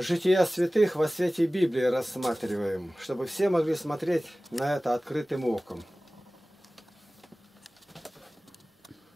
Жития святых во свете Библии рассматриваем, чтобы все могли смотреть на это открытым оком.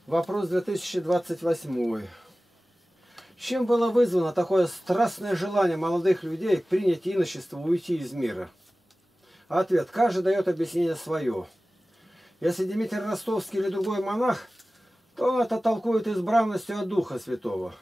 Вопрос 2028. Чем было вызвано такое страстное желание молодых людей принять иночество, уйти из мира? Ответ. Каждый дает объяснение свое. Если Дмитрий Ростовский или другой монах, то он это толкует избранностью от Духа Святого.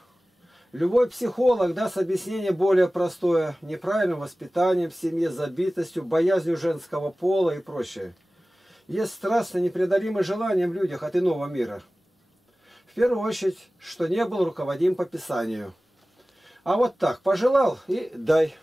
Любой психолог даст объяснение более простое, неправильным воспитанием в семье, забитостью, боязнью женского пола и прочее. Есть страстно непреодолимое желание в людях от иного мира. В первую очередь, что не был руководим по Писанию. А вот так, пожелал и дай.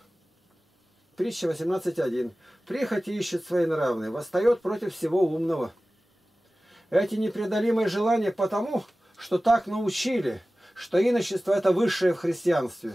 Притча 18.1. Прихоть ищет свои нравные, восстает против всего умного. Эти непреодолимые желания потому, что так научили, что иночество это высшее в христианстве.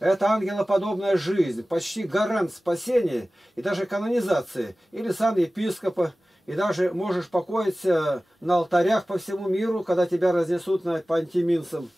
Это ангелоподобная жизнь, почти гарант спасения и даже канонизации, или сан епископа, и даже можешь покоиться на алтарях по всему миру, когда тебя разнесут на пантиминцам.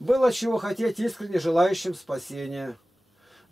Было чего хотеть искренне желающим спасения.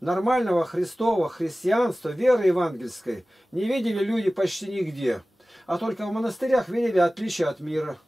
Нормального Христова христианства, веры евангельской не видели люди почти нигде, а только в монастырях видели отличие от мира.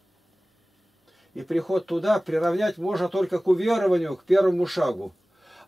И приход туда приравнять можно только к уверованию, к первому шагу.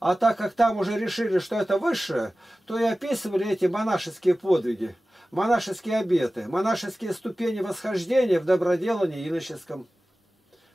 А так как там уже решили, что это высшее, то и описывали эти монашеские подвиги монашеские обеты, монашеские ступени восхождения в доброделании иноческом.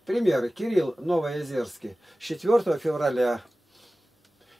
Примеры. Кирилл Новоозерский, 4 февраля.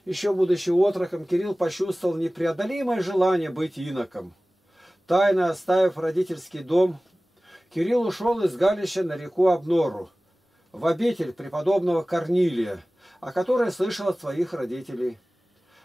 Еще будучи отроком, Кирилл почувствовал непреодолимое желание быть иноком. Тайно оставив родительский дом, Кирилл ушел из Галища на реку Обнору, в обитель преподобного Корнилия, о которой слышал от своих родителей.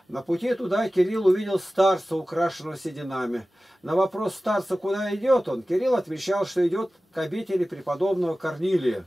На пути туда Кирилл увидел старца, украшенного сединами. На вопрос старца, куда идет он, Кирилл отвечал, что идет к обители преподобного Корнилия.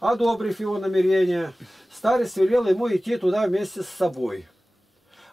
Одобрив его намерение, старец велел ему идти туда вместе с собой.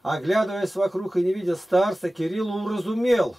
Оглядываясь вокруг и не видя старца, Кирилл уразумел,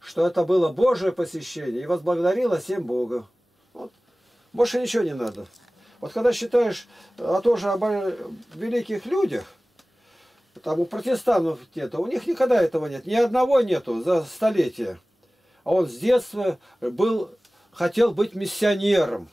что это было Божие посещение, и возблагодарил всем Бога. Вот. Больше ничего не надо. Вот когда считаешь тоже об великих людях, там у протестантов нет, у них никогда этого нет, ни одного нету за столетия. А он с детства был, хотел быть миссионером.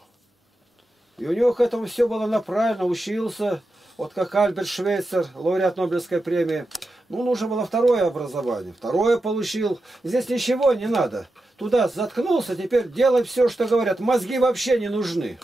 И у него к этому все было направлено, учился, вот как Альберт Швейцер, лауреат Нобелевской премии. Ну, нужно было второе образование, второе получил. Здесь ничего не надо. Туда заткнулся, теперь делай все, что говорят. Мозги вообще не нужны.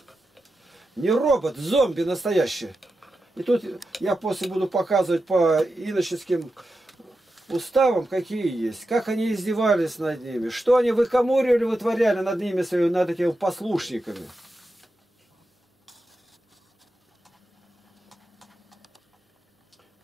Не робот, зомби настоящий. И тут я после буду показывать по иноческим уставам, какие есть, как они издевались над ними, что они выкоморивали, вытворяли над ними, над этими послушниками.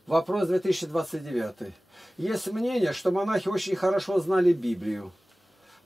Вопрос 2029. Есть мнение, что монахи очень хорошо знали Библию.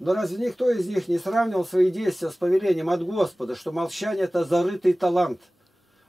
Но разве никто из них не сравнивал свои действия с повелением от Господа, что молчание – это зарытый талант –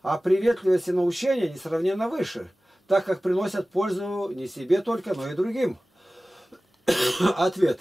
а приветливость и научение несравненно выше, так как приносят пользу не себе только, но и другим. Ответ.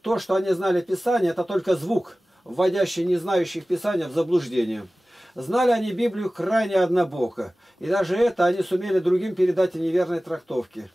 То, что они знали Писание, это только звук, вводящий не знающих Писания в заблуждение. Знали они Библию крайне однобоко, и даже это они сумели другим передать в неверной трактовке.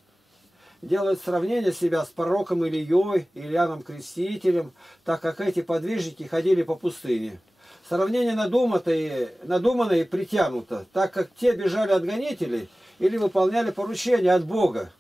Делают сравнение себя с пророком Ильей, Ильяном Крестителем, так как эти подвижники ходили по пустыне. Сравнение надуманное, надуманное и притянуто, так как те бежали от гонителей или выполняли поручения от Бога,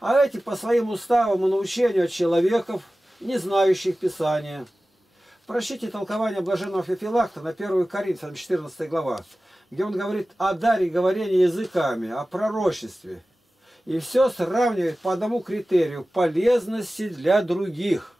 а эти по своим уставам и научению от человеков, не знающих Писания. Прочтите толкование блаженного Феофилакта на 1 Коринфянам 14 глава, где он говорит о даре говорения языками, о пророчестве. И все сравнивает по одному критерию – полезности для других.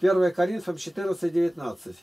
1 Коринфянам 14, 19.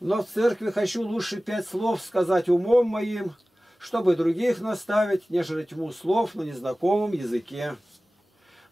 Но в церкви хочу лучше пять слов сказать умом моим, чтобы других наставить, нежели тьму слов на незнакомом языке.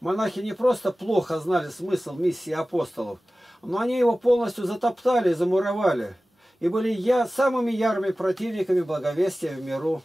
Монахи не просто плохо знали смысл миссии апостолов, но они его полностью затоптали и замуровали, и были я, самыми ярыми противниками благовестия в миру.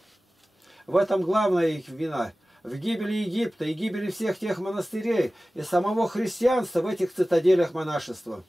В этом главная их вина – в гибели Египта и гибели всех тех монастырей и самого христианства в этих цитаделях монашества.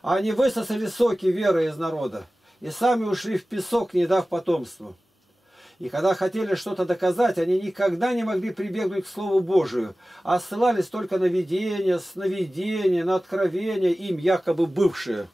Они высосали соки веры из народа и сами ушли в песок, не дав потомству. И когда хотели что-то доказать, они никогда не могли прибегнуть к Слову Божию, а ссылались только на видение, сновидение, на откровение, им якобы бывшее.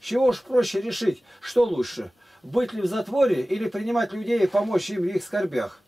Чего уж проще решить, что лучше, быть ли в затворе или принимать людей и помочь им в их скорбях.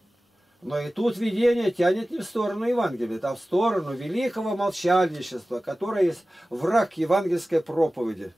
Но и тут видение тянет не в сторону Евангелия, а в сторону великого молчальничества, которое есть враг евангельской проповеди.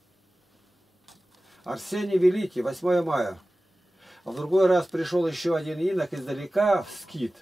Арсений Великий, 8 мая. А в другой раз пришел еще один инок издалека, в скит,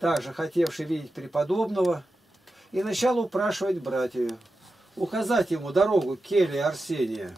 также хотевший видеть преподобного, и начал упрашивать братью, указать ему дорогу к келье Арсения.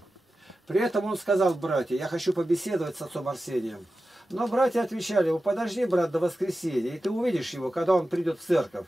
При этом он сказал братья, я хочу побеседовать с отцом Арсением. Но братья отвечали ему, подожди, брат, до воскресенья, и ты увидишь его, когда он придет в церковь.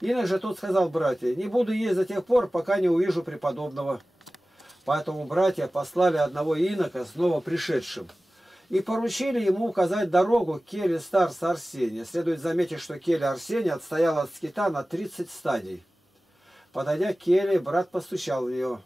Инок же тот сказал братья, не буду есть до тех пор, пока не увижу преподобного. Поэтому братья послали одного инока, снова пришедшим, и поручили ему указать дорогу к келье старца Арсения. Следует заметить, что келья Арсения отстояла от скита на 30 стадий. Подойдя к келье, брат постучал в нее.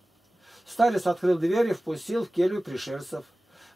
Старец открыл дверь и впустил в келью пришельцев.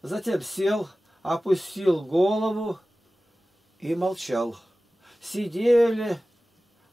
Затем сел, опустил голову и молчал. Сидели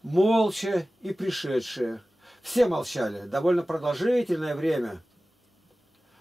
молча и пришедшие. Все молчали довольно продолжительное время.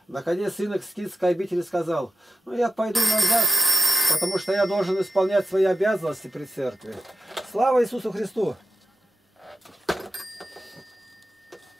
Наконец сынок скидской обители сказал, ну я пойду назад, потому что я должен исполнять свои обязанности при церкви. Слава Иисусу Христу!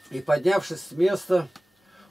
И поднявшись с места,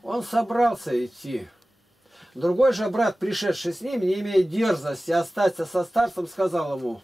он собрался идти. Другой же брат, пришедший с ним, не имея дерзости остаться со старцем, сказал ему,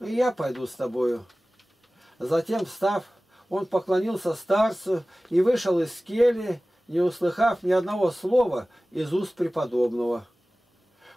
я пойду с тобою. Затем, встав, он поклонился старцу и вышел из кельи, не услыхав ни одного слова из уст преподобного.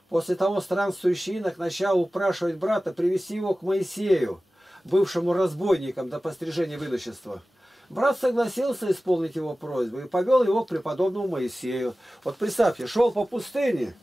После того странствующий инок начал упрашивать брата привести его к Моисею, бывшему разбойником до пострижения выдачества. Брат согласился исполнить его просьбу и повел его к преподобному Моисею. Вот представьте, шел по пустыне,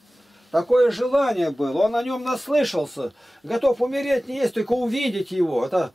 такое желание было, он о нем наслышался, готов умереть не есть, только увидеть его. Это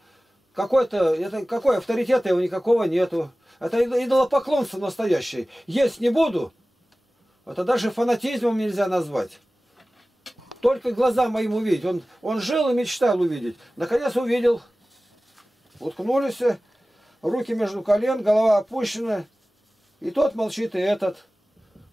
какой-то, это какой авторитета его никакого нету. Это идолопоклонство настоящее. Есть не буду. Это даже фанатизмом нельзя назвать. Только глаза моим увидеть. Он, он жил и мечтал увидеть. Наконец увидел. Уткнулись, руки между колен, голова опущена. И тот молчит, и этот.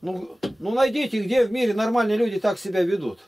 Ну, ну найдите, где в мире нормальные люди так себя ведут.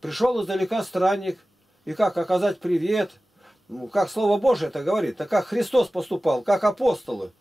Пришел издалека странник. И как оказать привет – ну, как Слово Божие это говорит, так как Христос поступал, как апостолы.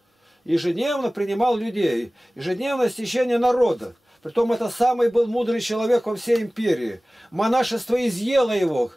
Ежедневно принимал людей, ежедневно стечение народа. Притом это самый был мудрый человек во всей империи. Монашество изъело его.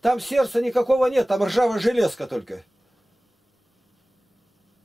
Там сердца никакого нет, там ржавая железка только.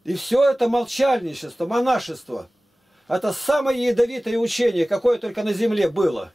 И все это молчальничество, монашество. Это самое ядовитое учение, какое только на земле было.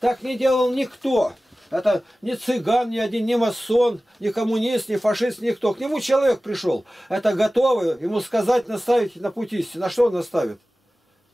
Так не делал никто. Это не цыган ни один, не масон, не коммунист, не фашист, никто. К нему человек пришел. Это готовый ему сказать, наставить на пути. На что он наставит?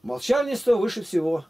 Молчальничество выше всего.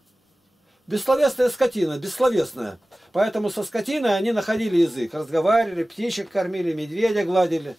Бессловесная скотина, бессловесная. Поэтому со скотиной они находили язык. Разговаривали, птичек кормили, медведя гладили.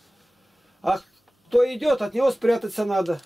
А кто идет, от него спрятаться надо.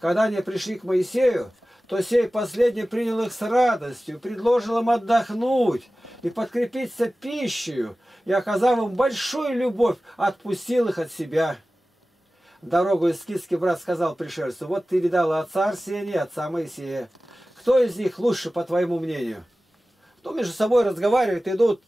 Когда они пришли к Моисею, то сей последний принял их с радостью, предложил им отдохнуть, и подкрепиться пищей, и, оказав им большую любовь, отпустил их от себя. Дорогу из Киски брат сказал пришельцу, вот ты видал отца Арсения, отца Моисея. Кто из них лучше, по твоему мнению? То между собой разговаривают, идут.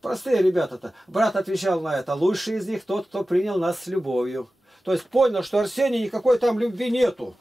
Простые ребята-то. Брат отвечал на это. Лучший из них тот, кто принял нас с любовью. То есть понял, что Арсений никакой там любви нету.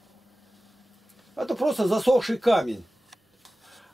Это просто засохший камень.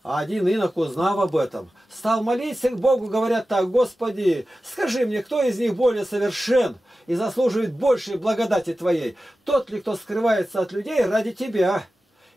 А один инок, узнав об этом, стал молиться к Богу, говорят так, Господи, скажи мне, кто из них более совершен и заслуживает большей благодати Твоей? Тот ли, кто скрывается от людей ради Тебя?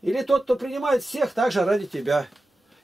Или тот, кто принимает всех также ради Тебя?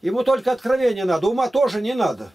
Ему только откровение надо, ума тоже не надо.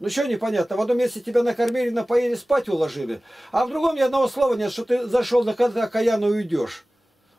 Ну что непонятно, в одном месте тебя накормили, напоили, спать уложили, а в другом ни одного слова нет, что ты зашел на окаяну и уйдешь.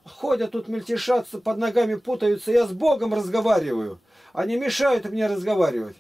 Ходят тут мельтешатся, под ногами путаются, я с Богом разговариваю. Они мешают мне разговаривать.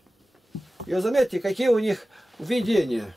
И заметьте, какие у них видения.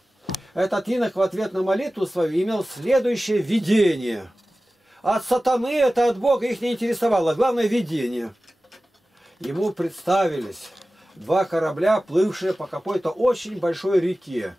Этот инок в ответ на молитву свою имел следующее видение. От сатаны это от Бога их не интересовало. Главное видение. Ему представились два корабля, плывшие по какой-то очень большой реке.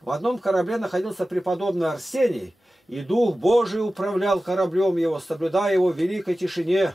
В одном корабле находился преподобный Арсений, и Дух Божий управлял кораблем его, соблюдая его в великой тишине.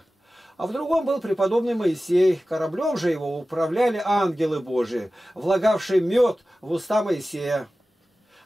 А в другом был преподобный Моисей. Кораблем же его управляли ангелы Божии, влагавшие мед в уста Моисея.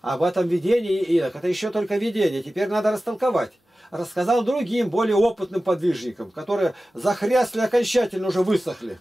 Об этом видении Инок, это еще только видение, теперь надо растолковать. Рассказал другим, более опытным подвижникам, которые захрясли окончательно, уже высохли.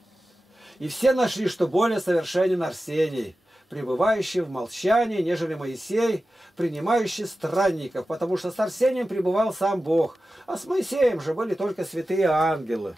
И все нашли, что более совершенен Арсений, пребывающий в молчании, нежели Моисей, принимающий странников, потому что с Арсением пребывал сам Бог, а с Моисеем же были только святые ангелы.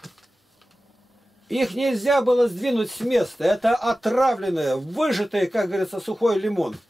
Их нельзя было сдвинуть с места, это отравленное, выжатое, как говорится, сухой лимон –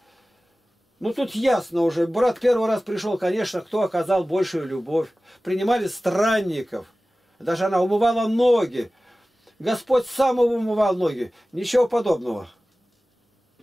ну тут ясно уже. Брат первый раз пришел, конечно, кто оказал большую любовь. Принимали странников. Даже она умывала ноги. Господь сам умывал ноги. Ничего подобного.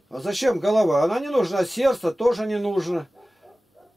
А зачем голова? Она не нужна. Сердце тоже не нужно.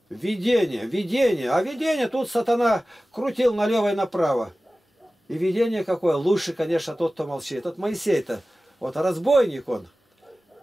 Видение, видение. А видение тут сатана крутил налево и направо. И видение какое? Лучше, конечно, тот, кто молчит. Тот Моисей-то. Вот разбойник он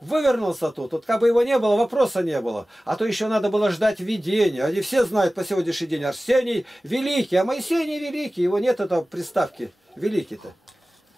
вывернулся тут. Вот как бы его не было, вопроса не было. А то еще надо было ждать видения. Они все знают по сегодняшний день Арсений великий, а Моисей не великий. Его нет этого приставки великий-то.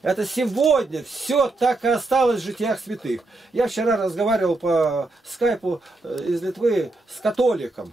Это сегодня все так и осталось в житиях святых. Я вчера разговаривал по скайпу э, из Литвы с католиком.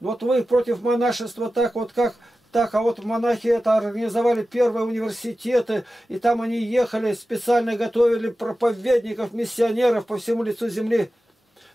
Вот вы против монашества так вот как так, а вот монахи это организовали первые университеты, и там они ехали, специально готовили проповедников, миссионеров по всему лицу земли.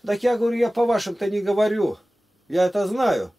Так я говорю, я по вашим-то не говорю. Я это знаю.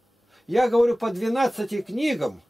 Я говорю по 12 книгам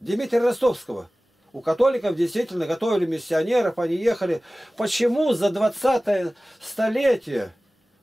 Дмитрия Ростовского. У католиков действительно готовили миссионеров, они ехали. Почему за 20 столетие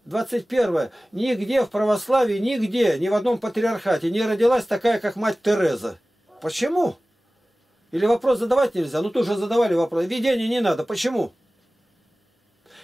21. Нигде в православии, нигде, ни в одном патриархате не родилась такая, как мать Тереза. Почему? Или вопрос задавать нельзя? Ну, тоже задавали вопрос. Видение не надо. Почему?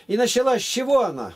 И начала с чего она?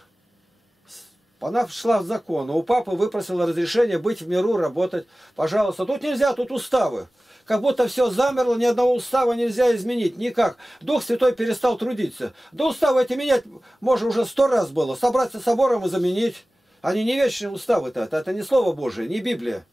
Она шла в закон. У папы выпросила разрешение быть в миру, работать. Пожалуйста, тут нельзя, тут уставы как будто все замерло, ни одного устава нельзя изменить, никак. Дух Святой перестал трудиться. Да уставы эти менять, может, уже сто раз было. Собраться собором и заменить. Они не вечные уставы-то, это, это не Слово Божие, не Библия.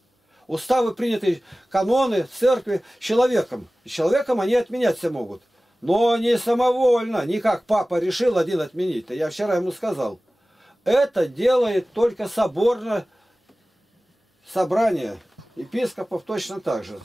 Уставы приняты, каноны церкви человеком. Человеком они отменять все могут. Но не самовольно, не как папа решил один отменить. -то. Я вчера ему сказал. Это делает только соборное собрание. Епископов точно так же.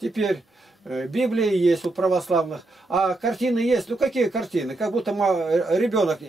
Теперь э, Библия есть у православных, а картины есть. Ну какие картины? Как будто э, ребенок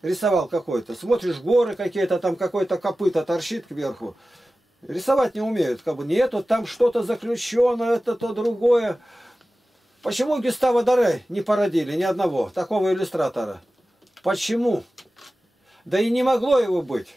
рисовал какой-то. Смотришь горы какие-то, там какой-то копыта торчит кверху. Рисовать не умеют. Как бы нету, там что-то заключено, это то другое. Почему Гюстава Даре не породили ни одного такого иллюстратора? Почему? Да и не могло его быть.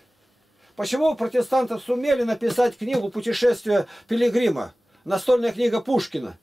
Почему протестанты сумели написать книгу «Путешествие пилигрима»? Настольная книга Пушкина.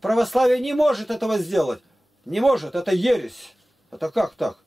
Православие не может этого сделать. Не может, это ересь. Это как так?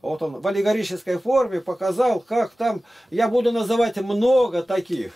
Вот он в аллегорической форме показал, как там, я буду называть много таких,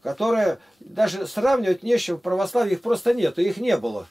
которые даже сравнивать не с чем, в православии их просто нет, их не было.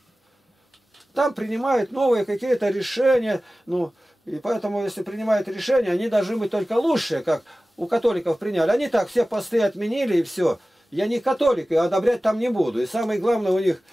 Там принимают новые какие-то решения, ну, и поэтому, если принимают решения, они должны быть только лучшие, как у католиков приняли. Они так все посты отменили и все. Я не католик, и одобрять там не буду. И самое главное у них,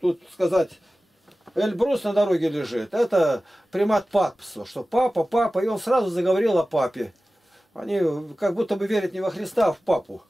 тут сказать, Эльбрус на дороге лежит. Это примат папства, что папа, папа. И он сразу заговорил о папе. Они как будто бы верят не во Христа, а в папу.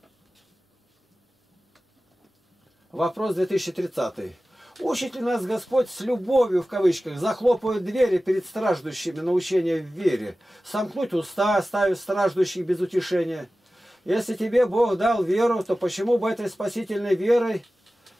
Вопрос 2030. Учит ли нас Господь с любовью, в кавычках, захлопывает двери перед страждущими научения в вере, сомкнуть уста, оставив страждущих без утешения – если тебе Бог дал веру, то почему бы этой спасительной верой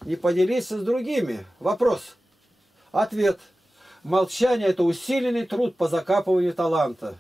не поделиться с другими? Вопрос. Ответ. Молчание – это усиленный труд по закапыванию таланта.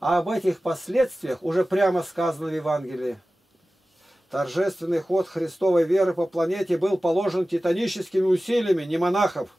А об этих последствиях уже прямо сказано в Евангелии. Торжественный ход Христовой веры по планете был положен титаническими усилиями не монахов.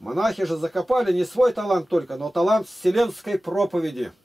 Монахи же закопали не свой талант только, но талант вселенской проповеди –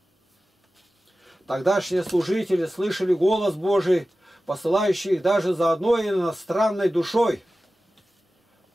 Тогдашние служители слышали голос Божий, посылающий их даже за одной иностранной душой.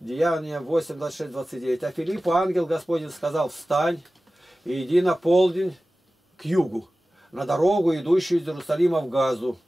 Деяние 8, 26, 29. А Филиппу ангел Господень сказал, встань и иди на полдень к югу, на дорогу, идущую из Иерусалима в Газу,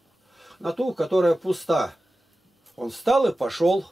на ту, которая пуста. Он встал и пошел.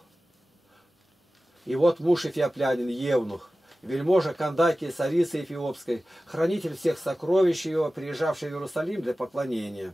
И вот муж Эфиоплянин, Евнух, вельможа Кандаки, царицы Эфиопской, хранитель всех сокровищ его, приезжавший в Иерусалим для поклонения.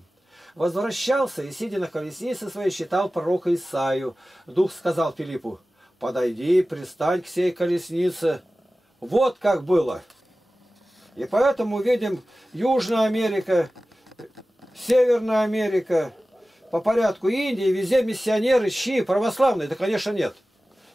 Возвращался и, сидя на колеснице своей, считал пророка Исаию. Дух сказал Филиппу, подойди, пристань к сей колеснице. Вот как было. И поэтому видим Южная Америка, Северная Америка, по порядку Индии, везде миссионеры, щи, православные, да, конечно, нет.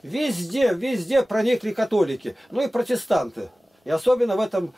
Везде, везде проникли католики, ну и протестанты. И особенно в этом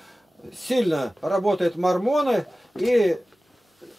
сильно работают мормоны и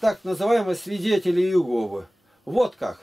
так называемые свидетели Иеговы. Вот как.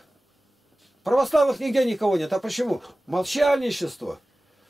Православных нигде никого нет. А почему? Молчальничество.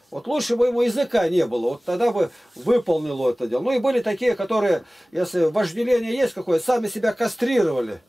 Вот лучше бы ему языка не было, вот тогда бы выполнил это дело. Ну и были такие, которые, если вожделение есть какое-то, сами себя кастрировали,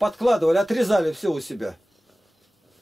подкладывали, отрезали все у себя.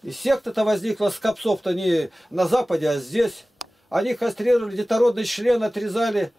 И секта-то возникла с копцов-то не на Западе, а здесь. Они кастрировали, детородный член отрезали,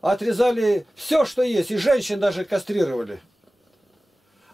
отрезали все, что есть, и женщин даже кастрировали.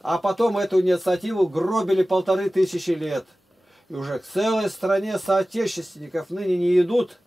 А потом эту инициативу гробили полторы тысячи лет. И уже к целой стране соотечественников ныне не идут,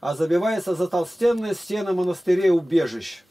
а забиваются за толстенные стены монастырей убежищ.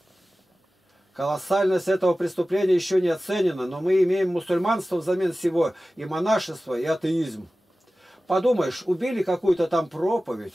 Колоссальность этого преступления еще не оценена, но мы имеем мусульманство взамен всего, и монашество, и атеизм. Подумаешь, убили какую-то там проповедь.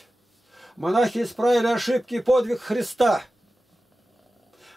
Монахи исправили ошибки и подвиг Христа.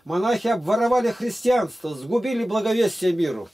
Монахи обворовали христианство, сгубили благовестие миру.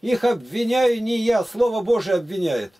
Их обвиняю не я, Слово Божие обвиняет.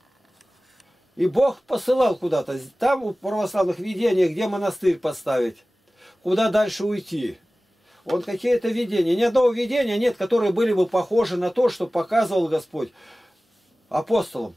И Бог посылал куда-то. Там у православных видения, где монастырь поставить, куда дальше уйти. Он какие-то видения. Ни одного видения нет, которые были бы похожи на то, что показывал Господь апостолам.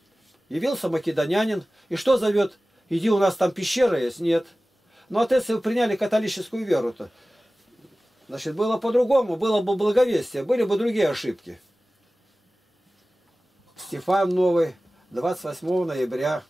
Явился македонянин, и что зовет? Иди, у нас там пещера есть? Нет. Но от этого приняли католическую веру-то. Значит, было по-другому, было бы благовестие, были бы другие ошибки. Стефан Новый, 28 ноября,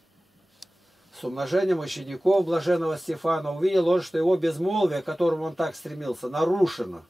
с умножением учеников блаженного Стефана, увидел он, что его безмолвие, к которому он так стремился, нарушено.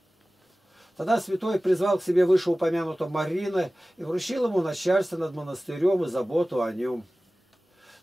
Тогда святой призвал к себе вышеупомянутого Марина и вручил ему начальство над монастырем и заботу о нем.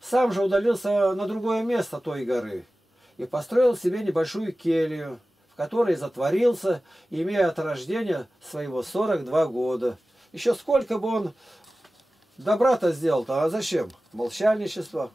Сам же удалился на другое место той горы и построил себе небольшую келью, в которой затворился, имея от рождения своего 42 года. Еще сколько бы он добра-то сделал-то, а зачем? Молчальничество.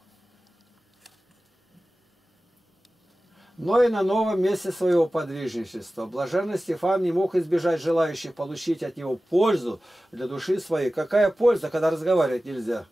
Но и на новом месте своего подвижничества. Блаженный Стефан не мог избежать желающих получить от него пользу для души своей. Какая польза, когда разговаривать нельзя?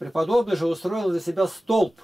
Преподобный же устроил для себя столб,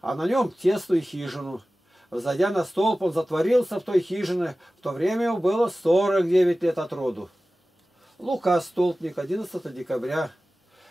а на нем тесную хижину. Взойдя на столб, он затворился в той хижине. В то время ему было 49 лет от роду. Лука Столпник, 11 декабря.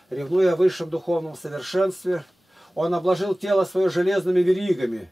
Ревнуя о высшем духовном совершенстве, он обложил тело свое железными веригами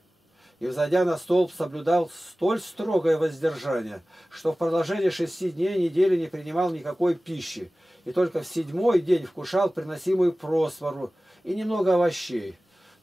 и, взойдя на столб, соблюдал столь строгое воздержание, что в продолжении шести дней недели не принимал никакой пищи, и только в седьмой день вкушал приносимую просвору и немного овощей.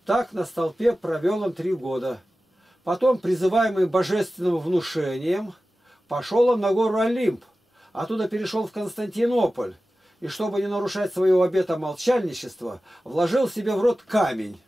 Так на столпе провел он три года. Потом, призываемый божественным внушением, пошел он на гору Олимп, оттуда перешел в Константинополь, и чтобы не нарушать своего обета молчальничества, вложил себе в рот камень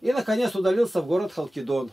и, наконец, удалился в город Халкидон.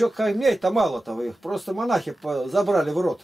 Еще камней-то мало-то, их просто монахи забрали в рот.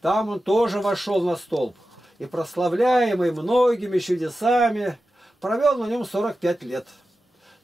Там он тоже вошел на столб, и прославляемый многими чудесами, провел на нем 45 лет.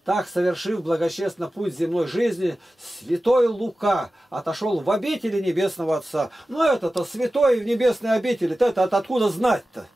Так, совершив благочестно путь земной жизни, святой Лука отошел в обители Небесного Отца. Ну это-то святой в небесной обители, это от откуда знать-то?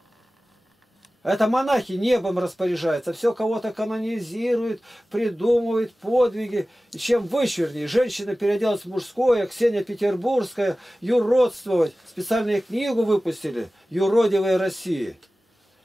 Это монахи небом распоряжаются, все кого-то канонизирует, придумывает подвиги. И чем вычурнее, женщина переоделась в мужское, Ксения Петербургская, юродствовать. Специальную книгу выпустили «Юродивая Россия».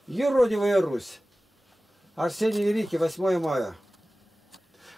Юродивая Русь. Арсений Великий, 8 мая.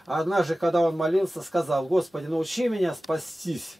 Однажды, когда он молился, сказал, Господи, научи меня спастись.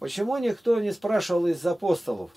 Почему никто не спрашивал из апостолов?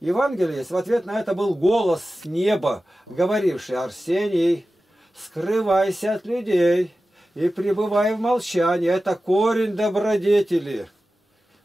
Евангелие в ответ на это был голос с неба, говоривший, Арсений, скрывайся от людей и пребывай в молчании. Это корень добродетели.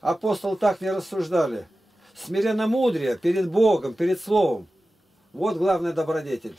Апостол так не рассуждали. Смиренно мудрее перед Богом, перед Словом. Вот главный добродетель.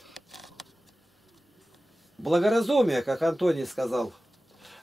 Благоразумие, как Антоний сказал.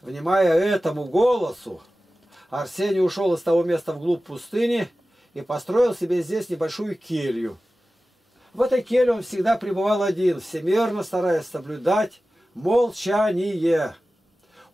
Внимая этому голосу, Арсений ушел из того места вглубь пустыни и построил себе здесь небольшую келью. В этой келье он всегда пребывал один, всемерно стараясь соблюдать молчание.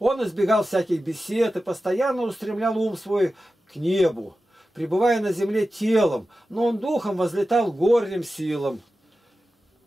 Он избегал всяких бесед и постоянно устремлял ум свой к небу, пребывая на земле телом, но он духом возлетал горним силам.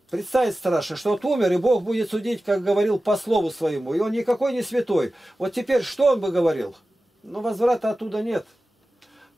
Представить страшно, что вот умер, и Бог будет судить, как говорил по слову своему. И он никакой не святой. Вот теперь что он бы говорил? Но возврата оттуда нет.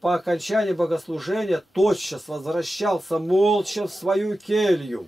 По окончании богослужения тотчас возвращался молча в свою келью.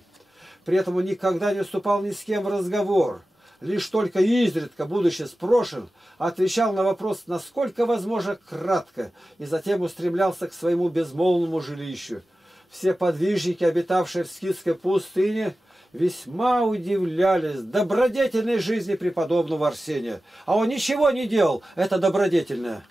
При этом он никогда не вступал ни с кем в разговор. Лишь только изредка, будучи спрошен, отвечал на вопрос, насколько возможно, кратко, и затем устремлялся к своему безмолвному жилищу все подвижники, обитавшие в скидской пустыне, весьма удивлялись добродетельной жизни преподобного Арсения. А он ничего не делал, это добродетельное.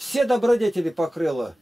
Все добродетели покрыло.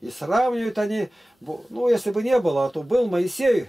И сравнивают они, ну, если бы не было, а то был Моисей,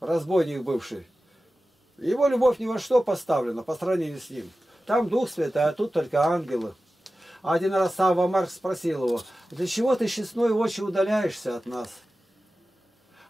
разбойник бывший. Его любовь ни во что поставлена по сравнению с ним. Там Дух Святой, а тут только ангелы. Один раз Савва Марк спросил его, для чего ты честной очи удаляешься от нас?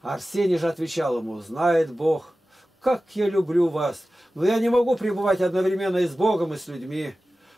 Арсений же отвечал ему, знает Бог, как я люблю вас, но я не могу пребывать одновременно и с Богом, и с людьми,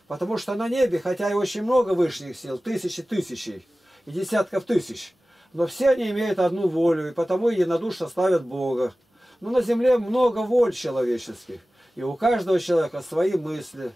потому что на небе, хотя и очень много высших сил, тысячи тысячей и десятков тысяч, но все они имеют одну волю, и потому единодушно славят Бога. Но на земле много воль человеческих, и у каждого человека свои мысли.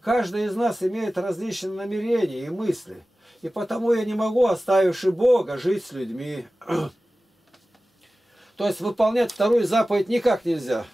Каждый из нас имеет различные намерения и мысли, и потому я не могу, оставивши Бога, жить с людьми. То есть выполнять вторую заповедь никак нельзя.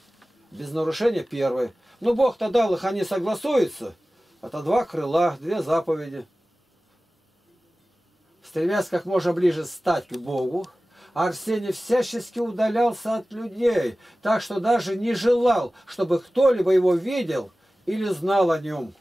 Без нарушения первой. Ну Бог-то дал их, они согласуются. Это два крыла, две заповеди. Стремясь как можно ближе стать к Богу, Арсений всячески удалялся от людей, так что даже не желал, чтобы кто-либо его видел или знал о нем.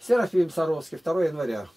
Серафим Саровский, 2 января.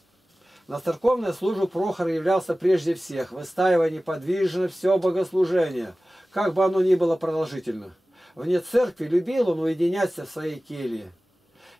На церковную службу Прохор являлся прежде всех, выстаивая неподвижно все богослужение, как бы оно ни было продолжительно. Вне церкви любил он уединяться в своей келье.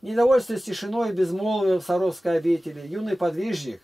Недовольствуясь тишиной и безмолвием Саровской обители, юный подвижник,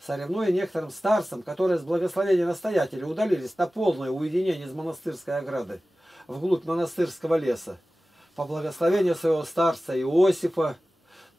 соревнуя некоторым старцам, которые с благословения настоятеля удалились на полное уединение из монастырской ограды, вглубь монастырского леса, по благословению своего старца Иосифа,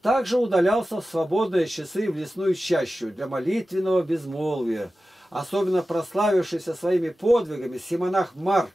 также удалялся в свободные часы в лесную чащу для молитвенного безмолвия, особенно прославившийся своими подвигами симонах Марк,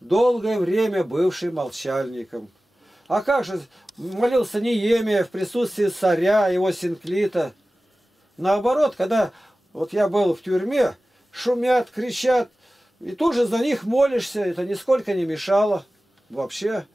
долгое время бывший молчальником. А как же молился Неемия в присутствии царя, его синклита? Наоборот, когда вот я был в тюрьме, шумят, кричат, и тут же за них молишься, это нисколько не мешало вообще.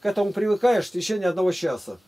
К этому привыкаешь в течение одного часа.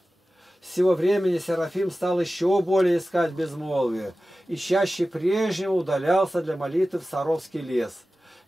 С сего времени Серафим стал еще более искать безмолвие и чаще прежнего удалялся для молитвы в Саровский лес,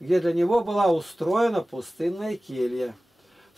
где для него была устроена пустынная келья.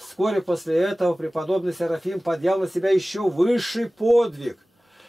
Вскоре после этого преподобный Серафим подъял на себя еще высший подвиг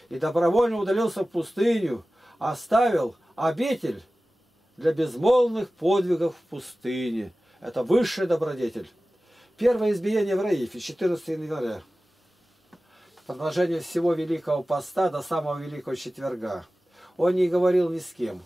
и добровольно удалился в пустыню, оставил обитель для безмолвных подвигов в пустыне. Это высший добродетель. Первое избиение в Раифе, 14 января продолжение всего Великого Поста до самого Великого Четверга. Он не говорил ни с кем.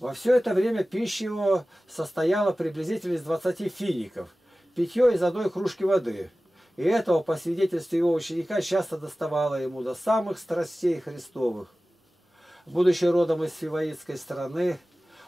Во все это время пища его состояла приблизительно из 20 фиников, питье из одной кружки воды. И этого, по свидетельству его ученика, часто доставало ему до самых страстей Христовых. Будучи родом из Фиваитской страны,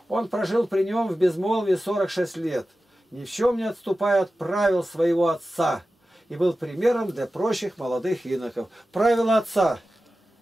он прожил при нем в безмолвии 46 лет, ни в чем не отступая от правил своего отца – и был примером для прочих молодых иноков. Правило Отца,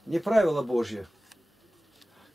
не правило Божье.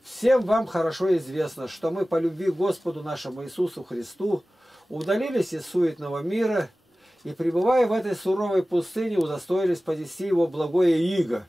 Всем вам хорошо известно, что мы по любви Господу нашему Иисусу Христу удалились из суетного мира и, пребывая в этой суровой пустыне, удостоились поднести его благое иго.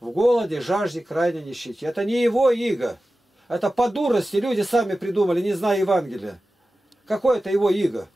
В голоде, жажде, крайней нищете. Это не его иго. Это по дурости люди сами придумали, не зная Евангелия. Какое это его иго?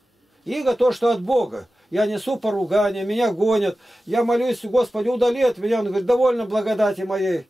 Иго то, что от Бога. Я несу поругание, меня гонят. Я молюсь, Господи, удали от меня. Он говорит, довольно благодати моей.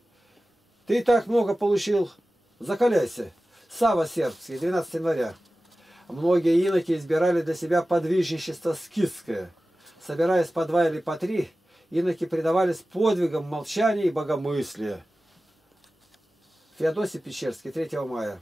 Ты так много получил. Закаляйся. Сава Сербский, 12 января. Многие иноки избирали для себя подвижничество скидское. Собираясь по два или по три, иноки предавались подвигам молчания и богомыслия. Феодосий Печерский, 3 мая.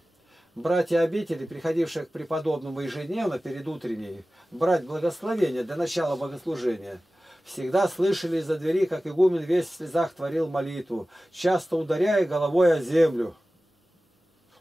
Братья обители, приходившие к преподобному ежедневно перед утренней, брать благословение для начала богослужения, всегда слышали из-за двери, как игумен весь в слезах творил молитву, часто ударяя головой о землю.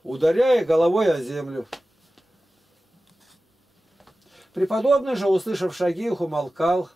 Ударяя головой о землю. Преподобный же, услышав шаги, их умолкал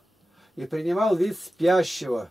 и принимал вид спящего.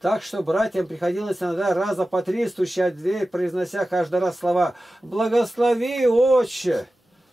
Так что братьям приходилось иногда раза по три стучать в дверь, произнося каждый раз слова «Благослови, отче!»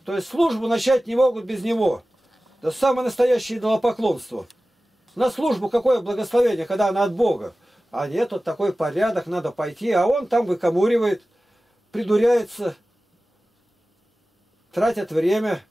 То есть службу начать не могут без него. Это самое настоящее идолопоклонство. На службу какое благословение, когда она от Бога. А нет, вот такой порядок, надо пойти, а он там выкомуривает, придуряется, тратит время.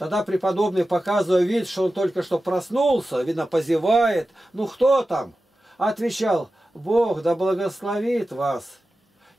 Тогда преподобный, показывая вид, что он только что проснулся, видно, позевает. Ну кто там? Отвечал, Бог да благословит вас.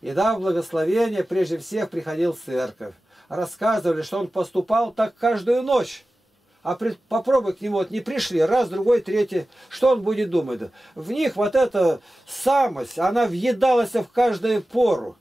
И дав благословение, прежде всех приходил в церковь. Рассказывали, что он поступал так каждую ночь. А при, попробуй к нему, вот не пришли, раз, другой, третий, что он будет думать? В них вот эта самость, она въедалась в каждую пору.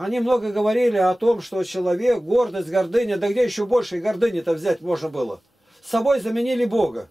Они много говорили о том, что человек, гордость, гордыня, да где еще больше гордыни-то взять можно было? С собой заменили Бога.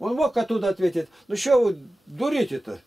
Он мог оттуда ответить, ну что вы дурите-то?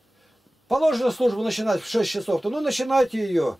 Положено службу начинать в 6 часов-то, ну начинайте ее.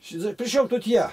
Причем тут я?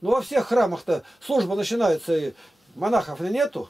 Ну во всех храмах-то служба начинается, и монахов нету,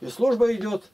и служба идет.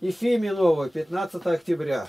Ефимия Новая, 15 октября.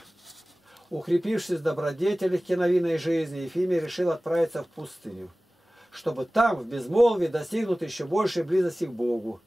Укрепившись в добродетелях киновиной жизни, Ефимий решил отправиться в пустыню, чтобы там, в безмолвии, достигнуть еще большей близости к Богу.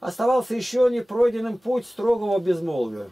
Оставался еще не пройденным путь строгого безмолвия.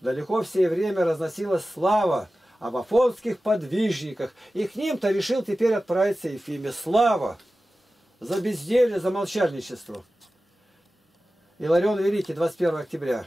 Далеко все время разносилась слава об афонских подвижниках, и к ним-то решил теперь отправиться Ефимий. Слава за безделье, за молчальничество. Иларион Великий, 21 октября.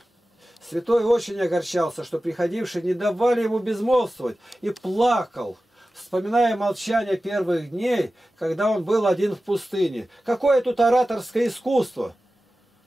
Святой очень огорчался, что приходившие не давали ему безмолвствовать, и плакал, вспоминая молчание первых дней, когда он был один в пустыне. Какое тут ораторское искусство!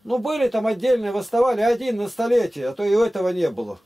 Ну, были там отдельные, восставали один на столетие, а то и этого не было.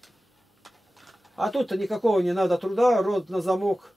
А тут-то никакого не надо труда, род на замок.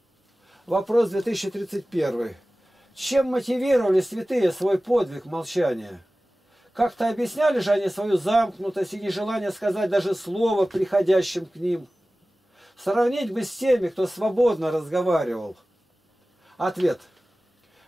Вопрос 2031. Чем мотивировали святые свой подвиг молчания? Как-то объясняли же они свою замкнутость и нежелание сказать даже слово приходящим к ним. Сравнить бы с теми, кто свободно разговаривал. Ответ.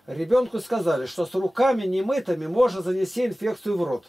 Ребенку сказали, что с руками немытыми можно занести инфекцию в рот.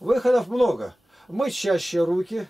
Выходов много. Мыть чаще руки,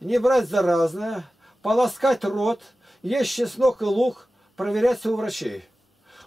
не брать заразное, полоскать рот, есть чеснок и лук, проверяться у врачей.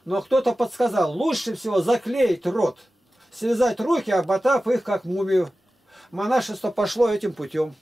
Но кто-то подсказал, лучше всего заклеить рот – связать руки, обмотав их как мумию. Монашество пошло этим путем.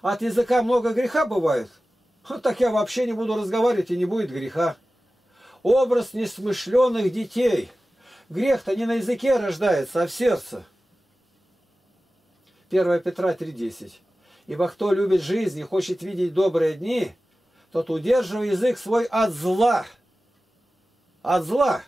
От языка много греха бывает. Вот так я вообще не буду разговаривать, и не будет греха. Образ несмышленных детей. Грех-то не на языке рождается, а в сердце. 1 Петра 3.10. Ибо кто любит жизнь и хочет видеть добрые дни, тот удерживает язык свой от зла. От зла.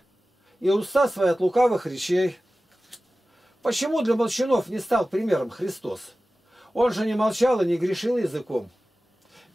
И уста свои от лукавых речей. Почему для молчанов не стал примером Христос? Он же не молчал и не грешил языком.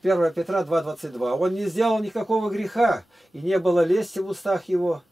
1 Петра 2.22. Он не сделал никакого греха, и не было лести в устах его.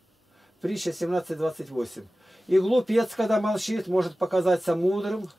Притча 17.28. И глупец, когда молчит, может показаться мудрым,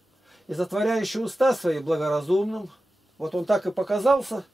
и затворяющий уста свои благоразумным. Вот он так и показался.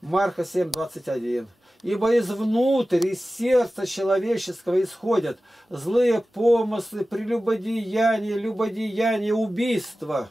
Марка 7.21. Ибо из внутрь, из сердца человеческого исходят злые помыслы, прелюбодеяния, любодеяния, убийства.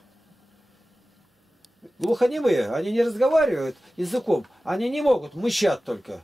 Глухонемые, они не разговаривают языком, они не могут, мычат только.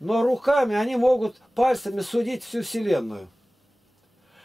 Но руками они могут пальцами судить всю вселенную.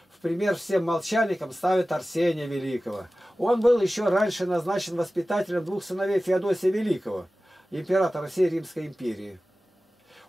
В пример всем молчальникам ставит Арсения Великого. Он был еще раньше назначен воспитателем двух сыновей Феодосия Великого, императора всей Римской империи.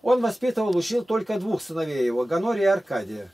Он воспитывал, учил только двух сыновей его, Ганория и Аркадия.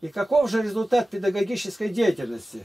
И каков же результат педагогической деятельности?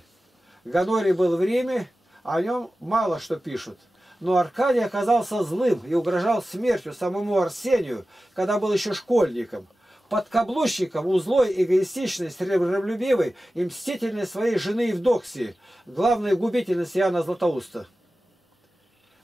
Ганорий был в Риме, о нем мало что пишут. Но Аркадий оказался злым и угрожал смертью самому Арсению, когда был еще школьником. Подкаблучником у злой, эгоистичной, сребролюбивой и мстительной своей жены Евдоксии, главной губительности Иоанна Златоуста.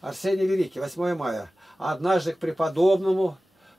Арсений Великий, 8 мая. Однажды к преподобному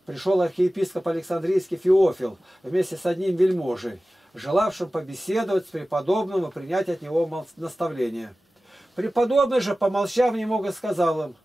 пришел архиепископ Александрийский Феофил вместе с одним вельможей, желавшим побеседовать с преподобным и принять от него наставление. Преподобный же, помолчав немного, сказал им,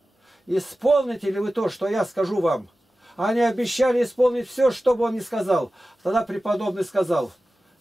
«Исполните ли вы то, что я скажу вам?» Они обещали исполнить все, что бы он ни сказал. Тогда преподобный сказал,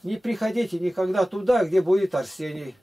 «Не приходите никогда туда, где будет Арсений».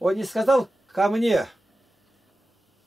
Он не сказал «ко мне»,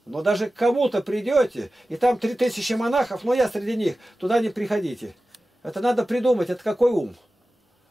но даже к кому-то придете, и там три тысячи монахов, но я среди них, туда не приходите. Это надо придумать, это какой ум.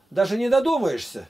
Даже не додумаешься.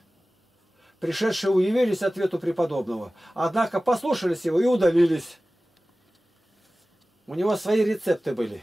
Пришедшие удивились ответу преподобного. Однако послушались его и удалились. У него свои рецепты были.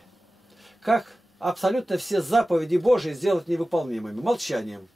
Как абсолютно все заповеди Божьи сделать невыполнимыми? Молчанием.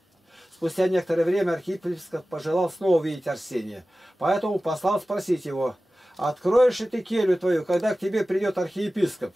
Спустя некоторое время архиепископ пожелал снова видеть Арсения. Поэтому послал спросить его, «Откроешь ли ты келью твою, когда к тебе придет архиепископ?»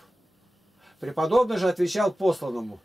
Преподобный же отвечал посланному,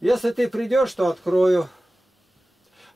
«Если ты придешь, то открою,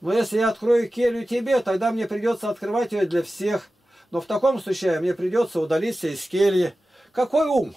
но если я открою келью тебе, тогда мне придется открывать ее для всех. Но в таком случае мне придется удалиться из кельи. Какой ум?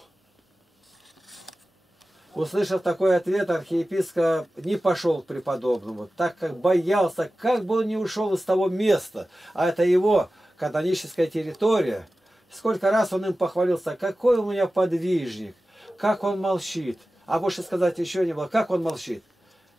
Услышав такой ответ, архиепископ не пошел к преподобному, так как боялся, как бы он не ушел из того места, а это его каноническая территория. Сколько раз он им похвалился, какой у меня подвижник, как он молчит. А больше сказать еще не было, как он молчит.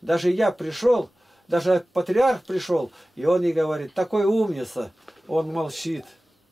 Даже я пришел, даже патриарх пришел, и он ей говорит, такой умница, он молчит.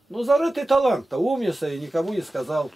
Ну, зарытый талант-то, умница, и никому не сказал.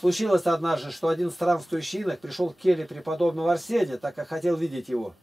Случилось однажды, что один странствующий инок пришел к келье преподобного Арсения, так как хотел видеть его.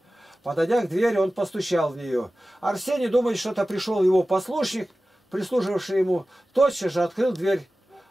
Подойдя к двери, он постучал в нее. Арсений думает, что это пришел его послушник, прислуживавший ему, тотчас же открыл дверь.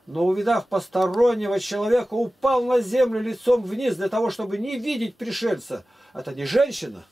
Но, увидав постороннего человека, упал на землю лицом вниз для того, чтобы не видеть пришельца. Это не женщина.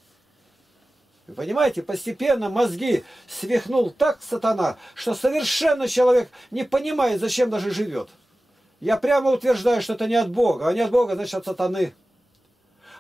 Вы понимаете, постепенно мозги свихнул так сатана, что совершенно человек не понимает, зачем даже живет. Я прямо утверждаю, что это не от Бога, а не от Бога, значит от сатаны.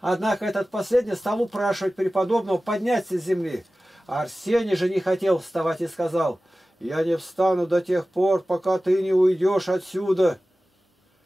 Однако этот последний стал упрашивать преподобного подняться с земли. А Арсений же не хотел вставать и сказал, «Я не встану до тех пор, пока ты не уйдешь отсюда».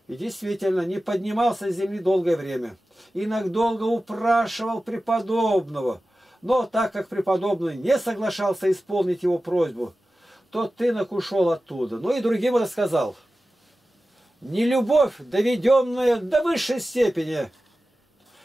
И действительно, не поднимался с земли долгое время. Инок долго упрашивал преподобного – но так как преподобный не соглашался исполнить его просьбу, то тынок ушел оттуда. Ну и другим рассказал. Не любовь, доведенная до высшей степени.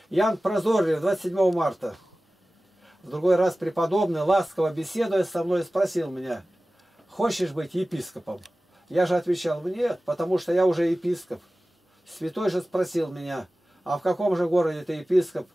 Ян Прозорлив, 27 марта. В другой раз преподобный, ласково беседуя со мной, спросил меня, хочешь быть епископом? Я же отвечал, нет, потому что я уже епископ. Святой же спросил меня, а в каком же городе ты епископ?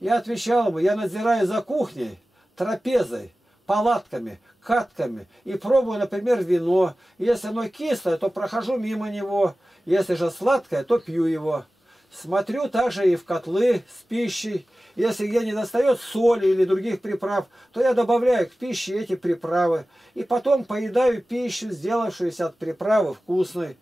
Я отвечал ему, я надзираю за кухней, трапезой, палатками, катками и пробую, например, вино. Если оно кислое, то прохожу мимо него. Если же сладкое, то пью его. Смотрю также и в котлы с пищей. Если где не достает соли или других приправ, то я добавляю к пище эти приправы. И потом поедаю пищу, сделавшуюся от приправы вкусной.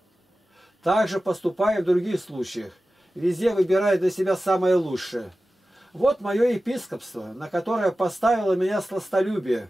Также поступаю в других случаях. Везде выбираю для себя самое лучшее. Вот мое епископство, на которое поставило меня сластолюбие.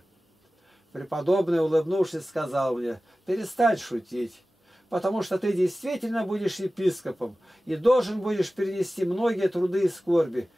Преподобный, улыбнувшись, сказал мне, перестань шутить, потому что ты действительно будешь епископом и должен будешь перенести многие труды и скорби.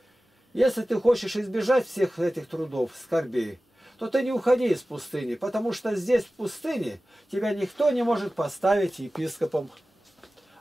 Если ты хочешь избежать всех этих трудов, скорбей, то ты не уходи из пустыни, потому что здесь, в пустыне, тебя никто не может поставить епископом.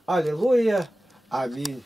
Аллилуйя! Аминь.